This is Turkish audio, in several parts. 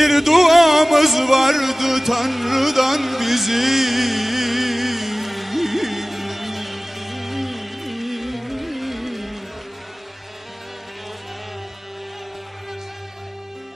Bir duamız vardı Tanrı'dan bizim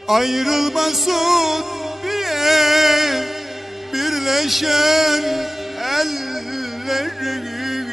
Ayrılmasın diye birleşen ellerimiz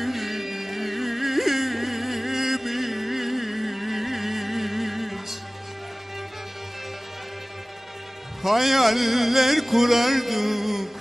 Hayaller kurardık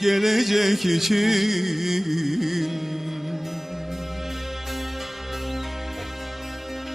gelecek için.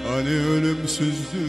Hani ölümsüzdü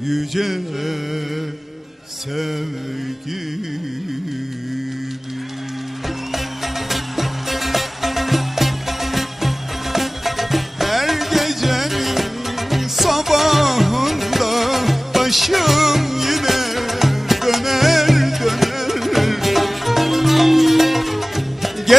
Yüce sevgimiz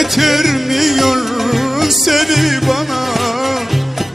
Getirmiyor seni bana.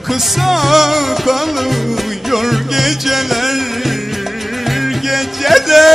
Kısa kalıyor geceler gecede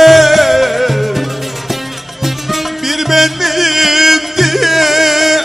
bir benim diye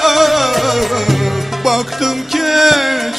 baktım ki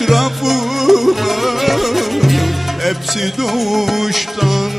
etrafıma. Hepsi doğuştan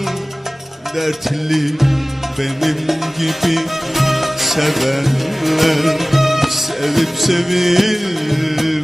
dertli benim gibi sevenler sevip sevilmeyenler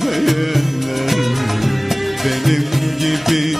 benim gibi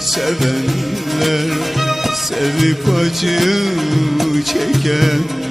sevenler sevip acı çeken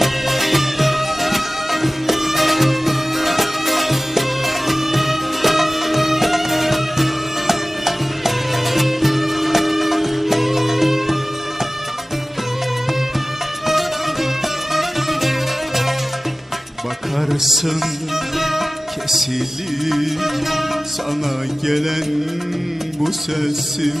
sesim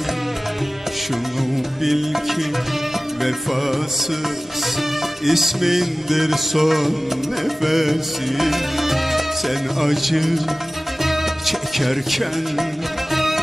Şunu bil ki vefasız. İsmindir son nefesim Sen acı çekerken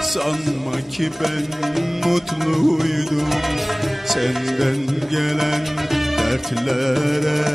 sanma ki ben mutluydum. Senden gelen dertlere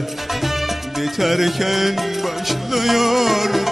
biterken başlıyordum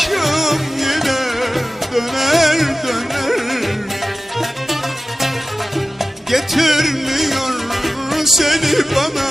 başım yine döner döner. Getirmiyor seni bana.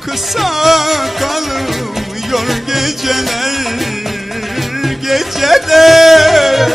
Kısa kalıyor geceler geceler.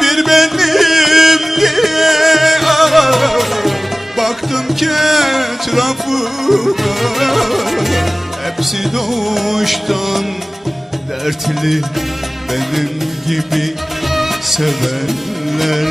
Bir benim diye ah, baktım ki etrafıma hepsi doğuştan dertli benim gibi sevenler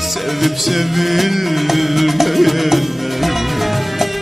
sevip sevilmeyenler.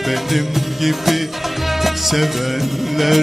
Benim gibi sevenler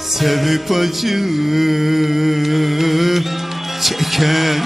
sevip acı çeken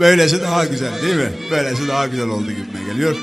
Böylesi daha güzel değil mi? Böylesi daha güzel oldu gibime geliyor.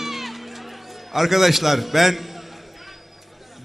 Arkadaşlar ben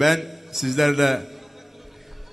ben sizlerle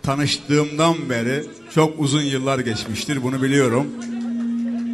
tanıştığımdan beri çok uzun yıllar geçmiştir bunu biliyorum.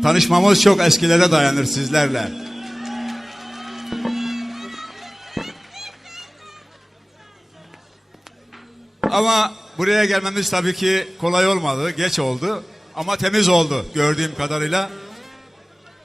Tanışmamız çok eskilere dayanır sizlerle. Ama buraya gelmemiz tabii ki kolay olmadı, geç oldu. Ama temiz oldu gördüğüm kadarıyla.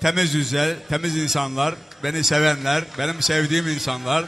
Temiz yüzler, temiz insanlar, beni sevenler, benim sevdiğim insanlar.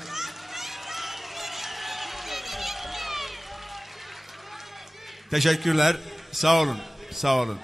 Teşekkürler. Sağ olun. Sağ olun.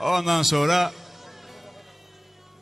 Ondan sonra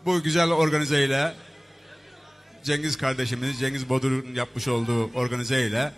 bu güzel organize ile Cengiz kardeşimiz, Cengiz Bodur'un yapmış olduğu organize ile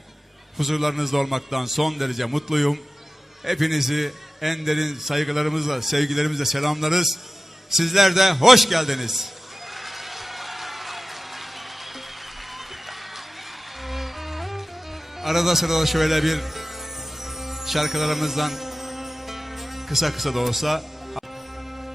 huzurlarınızda olmaktan son derece mutluyum. Hepinizi en derin saygılarımızla, sevgilerimizle selamlarız. Sizler de hoş geldiniz. Arada sırada şöyle bir şarkılarımızdan kısa kısa da olsa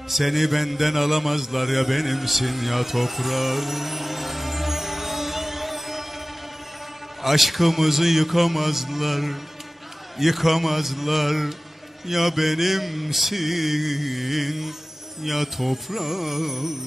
seni benden alamazlar ya benimsin ya toprağım Aşkımızı yıkamazlar Yıkamazlar Ya benimsin Ya toprağım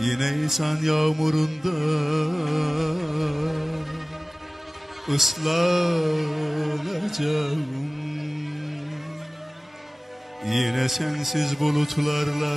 Yine insan yağmurunda ıslanacağım Yine sensiz bulutlarla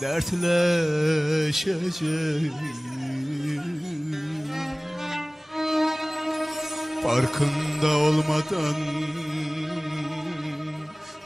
dertleşeceğim Farkında olmadan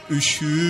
üşüdüğümün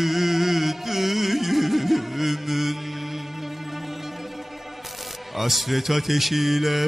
Hasret ateşiyle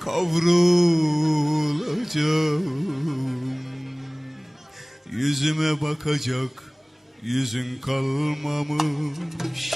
kavrulacağım. Yüzüme bakacak yüzün kalmamış.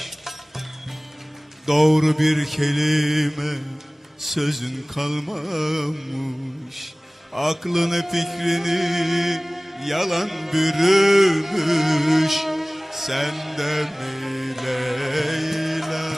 Doğru bir kelime sözün kalmamış Aklını fikrini yalan bürümüş. Sen de mi Leyla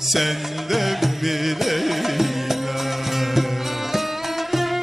Sen de mi Leyla.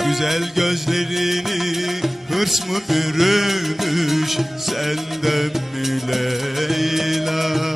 Güzel gözlerini hırs mı bürümüş? Senden mi Leyla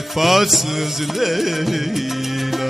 Vefasız Leyla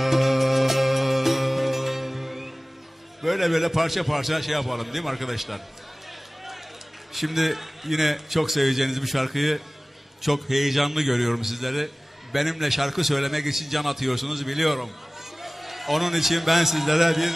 Böyle böyle parça parça şey yapalım değil mi arkadaşlar? Şimdi yine çok seveceğiniz bir şarkıyı çok heyecanlı görüyorum sizleri. Benimle şarkı söylemek için can atıyorsunuz biliyorum. Onun için ben sizlere bir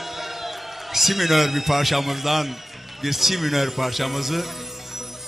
si minör bir parçamızdan bir si minör parçamızı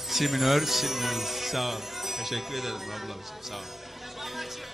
si minör, si minör. Sağ ol. Teşekkür ederim ablacığım. Sağ ol. much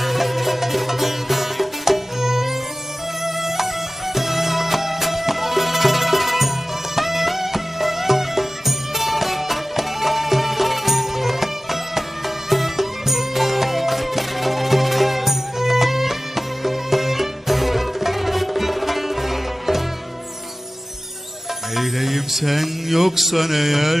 yoksan eğer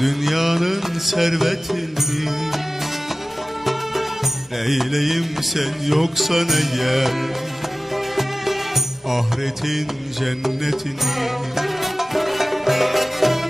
Dünyanın servetini Neyleyim sen yoksan eğer Ahiretin cennetini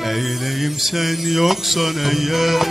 Neyleyim sen yoksan eğer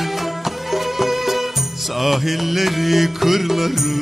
Sahilleri kırları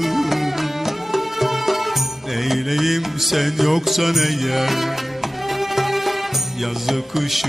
Neyleyim sen yoksan eğer Yazı kışı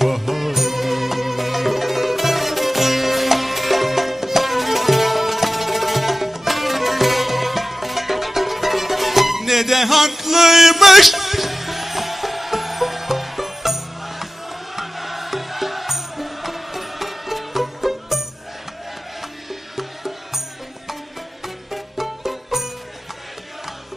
bahar. Ne de haklıymış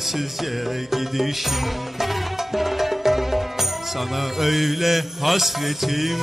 Habersizce gidişin Sana öyle hasretim.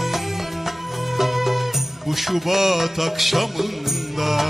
Bu Şubat akşamında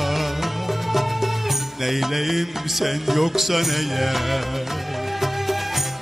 Neyleyim sen yoksa neye?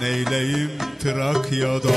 Neyleyim Trakya'da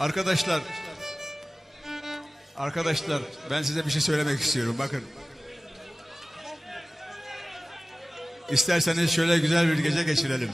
Arkadaşlar Arkadaşlar ben size bir şey söylemek istiyorum bakın. İsterseniz şöyle güzel bir gece geçirelim.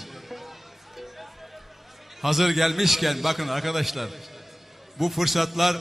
Hazır gelmişken bakın arkadaşlar. Bu fırsatlar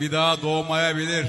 bir daha doğmayabilir.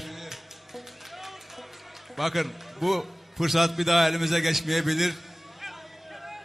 Bakın bu fırsat bir daha elimize geçmeyebilir.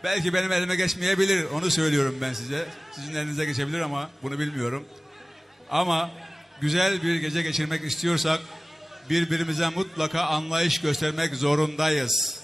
Belki benim elime geçmeyebilir. Onu söylüyorum ben size. Sizin elinize geçebilir ama bunu bilmiyorum. Ama güzel bir gece geçirmek istiyorsak birbirimize mutlaka anlayış göstermek zorundayız.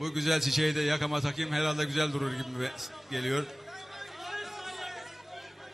Bu güzel çiçeği de yakama takayım herhalde güzel durur gibi geliyor.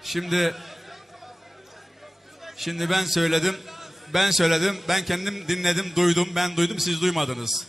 Şimdi şimdi ben söyledim. Ben söyledim. Ben kendim dinledim, duydum. Ben duydum, siz duymadınız.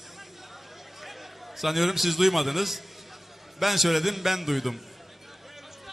Sanıyorum siz duymadınız. Ben söyledim, ben duydum.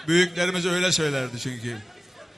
Büyüklerimiz öyle söylerdi çünkü.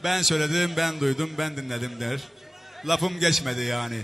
Ben söyledim, ben duydum, ben dinledim der. Lafım geçmedi yani.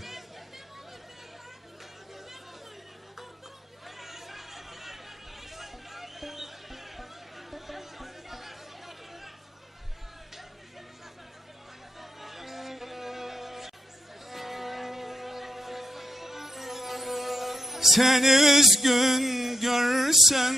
Seni üzgün görsem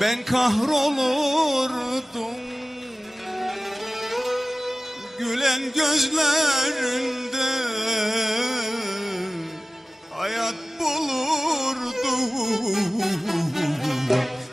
ben kahrolurdum. Gülen gözlerinde hayat bulurdum.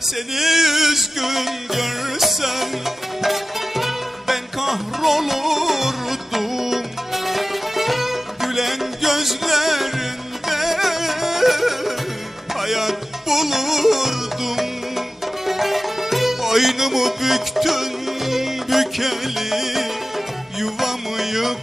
Seni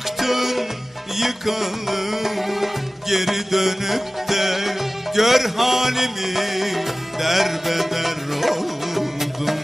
Yıktın yıkalı Geri dönüp de gör halimi Derbeder oldum.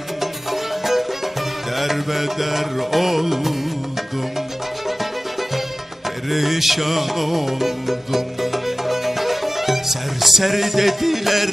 Derbeder oldum. Perişan oldum. Serseri dediler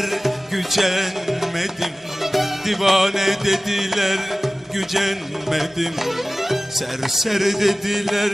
gücenmedim. Divane dediler gücenmedim. Serseri dediler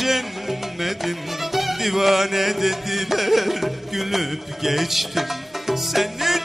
gücenmedim Divane dediler gülüp geçtim. Senin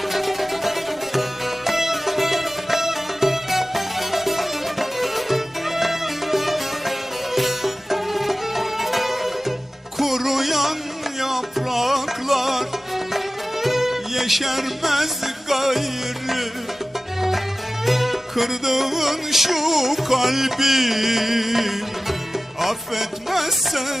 affetmezsen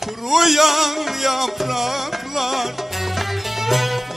Kuruyan yapraklar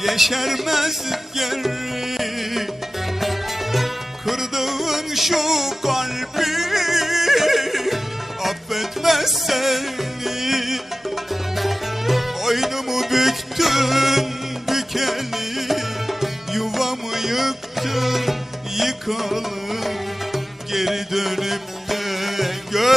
yeşermez geri. Kırdığın şu kalbi affetmez seni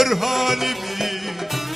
gör halimi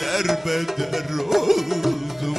Derbeder oldum.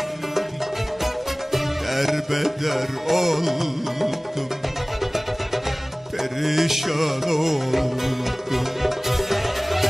Derbeder oldum. Perişan oldum.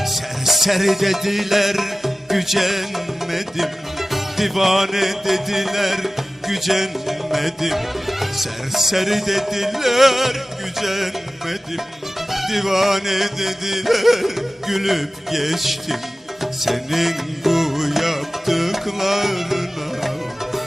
Serseri dediler gücenmedim. Divane dediler gücenmedim. Serseri dediler gücenmedim. Divane dediler gülüp geçtim Senin bu yaptıklarına.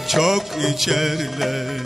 Çok Senin